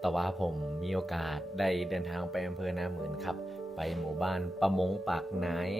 แต่ว่าผมมีโอกาสได้เดินทางไปอำเภอนาหมื่นครับ ไปหมู่บ้านประมงปากนาย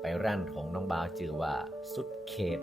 ไปร้านของน้องบาวจือว่าสุดเขต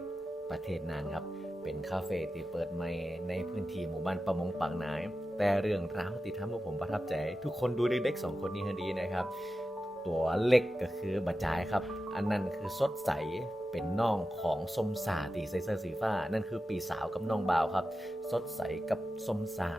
ประเทศนานครับ เป็นคาเฟ่ที่เปิดใหม่ในพื้นที่หมู่บ้านประมงปากนายแต่เรื่องราวที่ทำให้ผมประทับใจ ทุกคนดูเด็กๆสองคนนี้ให้ดีนะครับ ตัวเล็กก็คือบาจายครับ อันนั้นคือสดใสเป็นน้องของสมสาตีใส่เสื้อสีฟ้า นั่นคือปีสาวกับน้องบ่าวครับ สดใสกับสมสา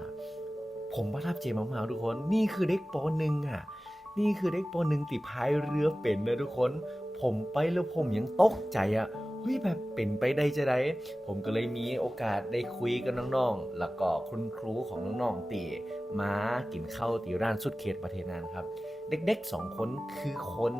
ผมประทับใจมากๆทุกคน นี่คือเด็กปหนึ่งอะ นี่คือเด็กปหนึ่งติพายเรือเป็นนะทุกคน ผมไปแล้วผมยังตกใจอะเฮ้ยแบบเป็นไปได้จะได้ ผมก็เลยมีโอกาสได้คุยกับน้องๆ แล้วก็คุณครูของน้องๆตีมากินข้าวตีร้านสุดเขตประเทศนานครับ เด็กๆสองคนคือคน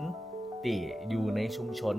ตีอยู่ในชุมชน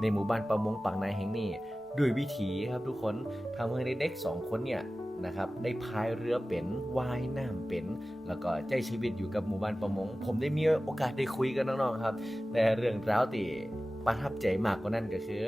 ในหมู่บ้านประมงปากนายแห่งนี้ ด้วยวิถีครับทุกคนทำให้เด็กๆสองคนเนี่ย นะครับได้พายเรือเป็นว่ายน้ำเป็น แล้วก็ใจชีวิตอยู่กับหมู่บ้านประมง ผมได้มีโอกาสได้คุยกับน้องๆครับแต่เรื่องราวที่ประทับใจมากกว่านั้นก็คือ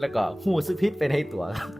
แล้วก็หูซึกพิษไปในตัวครับ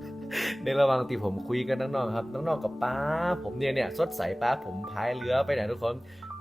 ในระหว่างที่ผมคุยกับน้องๆครับน้องๆกับป้า ผมเนี่ยเนี่ยสดใสป้าผมพายเรือไปไหนทุกคน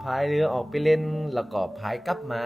พายเรือออกไปเล่นแล้วก็พายกลับมา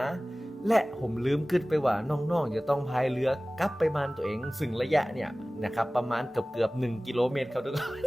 และผมลืมขึ้นไปว่าน้องๆจะต้องพายเรือกลับไปบ้านตัวเอง ซึ่งระยะเนี่ยนะครับประมาณเกือบเกือบหนึ่งกิโลเมตรครับทุกคน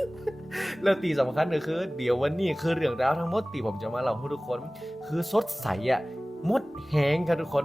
แล้วตีสำคัญก็คือ เดี๋ยววันนี้คือเรื่องราวทั้งหมดที่ผมจะมาเล่าให้ทุกคน คือสดใสอะมดแหงครับทุกคน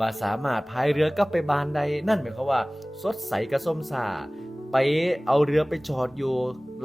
บาสามารถพายเรือกลับไปบ้านใดนั่นหมายความว่า สดใสกับส้มสา ไปเอาเรือไปจอดอยู่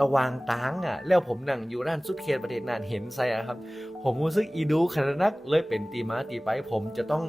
ระวางตางอะ แล้วผมนั่งอยู่ด้านสุดเขตประเทศนานเห็นไซอะครับ ผมรู้สึกอีดูขนาดนักเลยเป็นตีมาตีไป ผมจะต้อง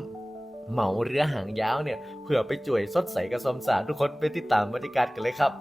เหมาเรือหางยาวเนี่ยเพื่อไปจ่วยสดใสกับสมสารทุกคนไปติดตามบรรยากาศกันเลยครับ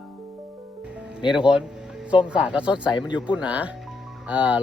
นี่ทุกคนส้มสากับสดใสมันอยู่ปุ้นนะ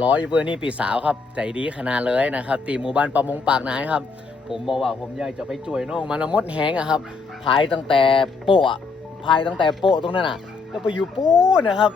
ร้อยเบอร์นี่ปีสาวครับ ใจดีขนาดเลยนะครับ ตีหมู่บ้านประมงปากนายครับ ผมบอกว่าผมอยากจะไปจ่วยน้องมันมดแหงอะครับพายตั้งแต่โปะ พายตั้งแต่โปะตรงนั้นอะแล้วไปอยู่ปูนนะครับ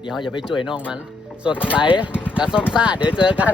เดี๋ยวเราจะไปจ่วยน้องมัน สดใสกับส้มซ่าเดี๋ยวเจอกัน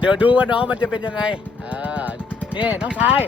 เดี๋ยวดูว่าน้องมันจะเป็นยังไงอ่านี่น้องชาย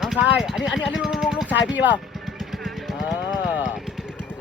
น้องชายอันนี้อันนี้อันนี้ลูกลูกลูกชายพี่เปล่าเออ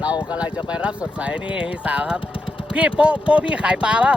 เรากำลังจะไปรับสดใสนี่พี่สาวครับ พี่โป้โป้พี่ขายปลาเปล่า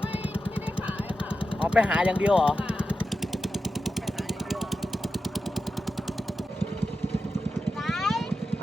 ไม่ไม่ได้ขายค่ะอ๋อไปหาอย่างเดียวเหรอ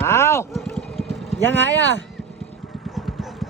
อ้าวยังไงอะ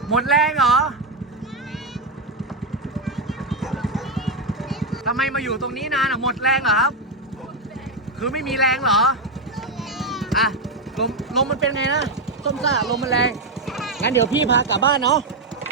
หมดแรงเหรอทำไมมาอยู่ตรงนี้นานอะหมดแรงเหรอครับ คือไม่มีแรงเหรออะลมลมมันเป็นไงนะส้มซ่าลมมันแรงงั้นเดี๋ยวพี่พากลับบ้านเนาะ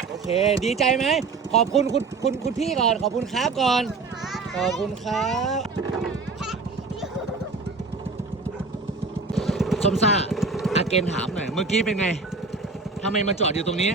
โอเค ดีใจไหมขอบคุณคุณคุณคุณพี่ก่อน ขอบคุณครับก่อน ขอบคุณครับส้มซ่า อาเกนถามหน่อย เมื่อกี้เป็นไงทำไมมาจอดอยู่ตรงนี้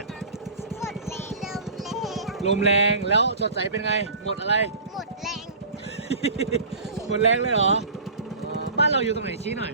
หมดแรงลมแรงลมแรงแล้วสดใสเป็นไง หมดอะไร หมดแรงหมดแรงเลยเหรออ๋อบ้านเราอยู่ตรงไหนชี้หน่อย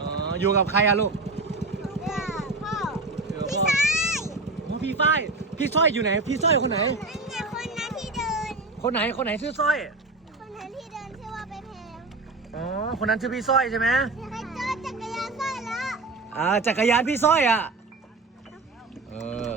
อ๋ออยู่กับใครอะลูกเพื่อพ่ออยู่กับพี่พ่อชายโอ้พี่ฝ้ายพี่สร้อยอยู่ไหน พี่สร้อยคนไหน นั่นไงคนนั้นที่เดิน คนไหนคนไหนชื่อสร้อยคนนั้นที่เดินชื่อว่าไปแพงอ๋อคนนั้นชื่อพี่สร้อยใช่ไหมใค อ่าจักรยานพี่สร้อยอะ เออ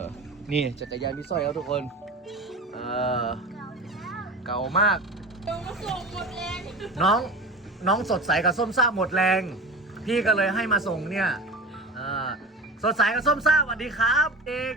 นี่จักรยานพี่สร้อยครับทุกคน เออ เก่ามากตรงมาส่งหมดแรงน้องน้องสดใสกับส้มซ่าหมดแรง พี่ก็เลยให้มาส่งเนี่ยอ่าสดใสกับส้มซ่าสวัสดีครับเด็ก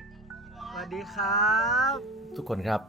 สวัสดีครับ ทุกคนครับ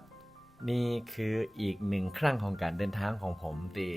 นี่คืออีกหนึ่งครั้งของการเดินทางของผมที่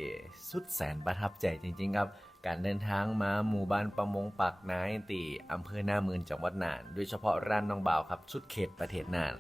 สุดแสนประทับใจจริง ๆ ครับ การเดินทางมาหมู่บ้านประมงปากนายตีอำเภอหน้าเมืองจังหวัดน่าน โดยเฉพาะร้านน้องบ่าวครับสุดเขตประเทศน่าน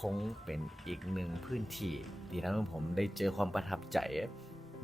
คงเป็นอีกหนึ่งพื้นที่ที่ทำให้ผมได้เจอความประทับใจ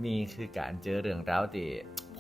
นี่คือการเจอเรื่องราวที่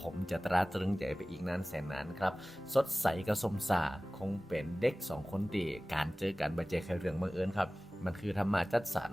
ผมจะตราตรึงใจไปอีกนานแสนนานครับ สดใสกับสมสาคงเป็นเด็กสองคนที่การเจอกันบาเจแค่เรื่องบังเอิญครับมันคือธรรมาจัดสรร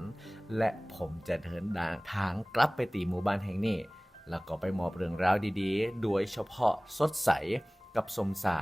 และผมจะเดินทางกลับไปตีหมู่บ้านแห่งนี้ แล้วก็ไปมอบเรื่องราวดีๆ โดยเฉพาะสดใสกับสมสา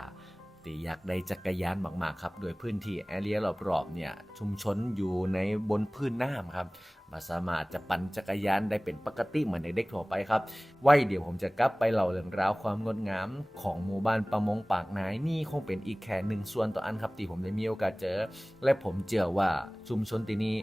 ตีอยากได้จักรยานมากๆครับโดยพื้นที่แอเรียรอบๆเนี่ยชุมชนอยู่ในบนพื้นน้ำครับมาสามารถจะปั่นจักรยานได้เป็นปกติเหมือนเด็กๆทั่วไปครับไว้เดี๋ยวผมจะกลับไปเล่าเรื่องราวความงดงามของหมู่บ้านประมงปากนายนี่คงเป็นอีกแค่หนึ่งส่วนต่ออันครับที่ผมได้มีโอกาสเจอ และผมเชื่อว่าชุมชนที่นี่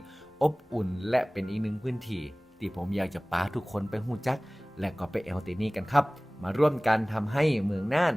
อบอุ่นและเป็นอีกหนึ่งพื้นที่ที่ผมอยากจะปาทุกคนไปหูจักและก็ไปเอลตินี่กันครับ มาร่วมกันทำให้เมืองน่าน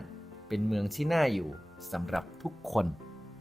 เป็นเมืองที่น่าอยู่สำหรับทุกคน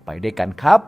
ไปด้วยกันครับ